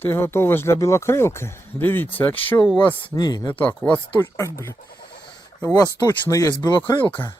Ти готовиш для білокрилки? Дивіться, якщо у вас. Ні, не так. У вас точ... Ай, бля. У вас точно є білокрилка.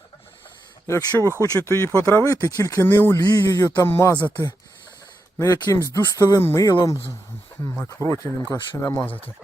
Якщо ви хочете її потравити, тільки не олією там мазати, не якимсь дустовим милом, макпротіним краще намазати,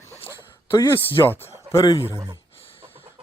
то є яд перевірений.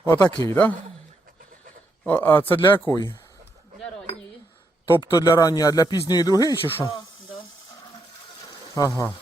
Отакий, так? Да? А це для якої? Для ранньої. Тобто для ранньої, а для пізньої другої чи що? Да, да. Ага.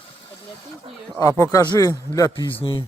А покажи для пізньої.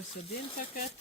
ось один пакет,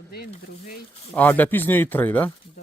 один, другий. А для пізньої три, так? Да? Да.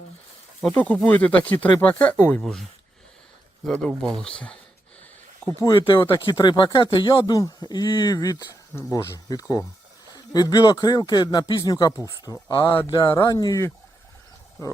Ото купуєте такі три пакети. Ой боже. Задовбало все. Купуєте отакі три пакети яду і від. Боже, від кого? Від білокрилки на пізню капусту. А для ранньої е,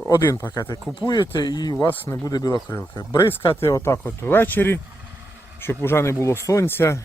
один пакетик купуєте і у вас не буде білокрилки. Бризкати отак от ввечері, щоб уже не було сонця.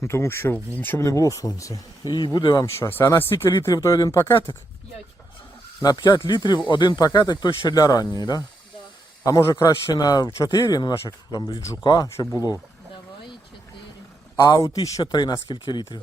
Ну, тому що щоб не було сонця. І буде вам щастя. А на скільки літрів той один пакетик? П'ять. На 5 літрів один пакетик то ще для ранньої, да? Да. А може краще на 4, ну наших там від жука, щоб було. Давай чотири. А у ті ще 3 на скільки літрів?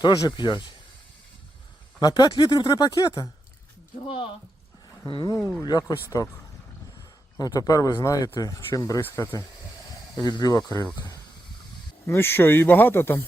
Тоже п'ять. Теж 5. На 5 літрів 3 пакети? Да. Ну, якось так. Ну тепер ви знаєте, чим бризкати від білокрилки. Ну що, і багато там?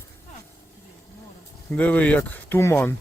Диви, як туман.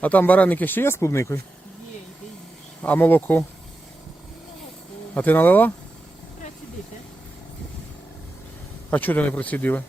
А там бараники ще є з клубникою? Є, їж. А молоко? А ти налила? Працідити. А чого ти не процідили?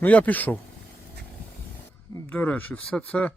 Ну я пішов. До речі, все це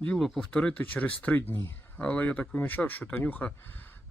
діло повторити через три дні. Але я так помічав, що Танюха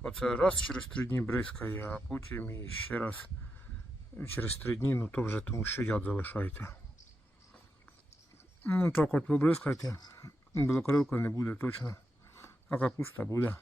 оце раз через три дні бризкає, а потім і ще раз через три дні, ну то вже тому що яд залишається. Ну так от побризкайте. Білокрилка не буде точно. А капуста буде.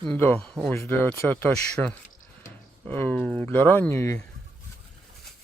Да, ось де оця та, що е, для ранньої.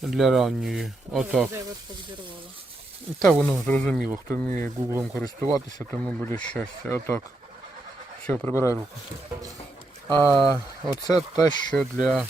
Для ранньої. Отак. Та воно зрозуміло, хто вміє гуглом користуватися, тому буде щастя. Отак. Все, прибирай руку. А оце те, що для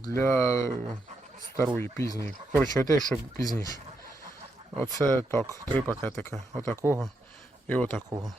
для старої, пізньої. Коротше, те, що пізніше. Оце так, три пакетики. Отакого і отакого.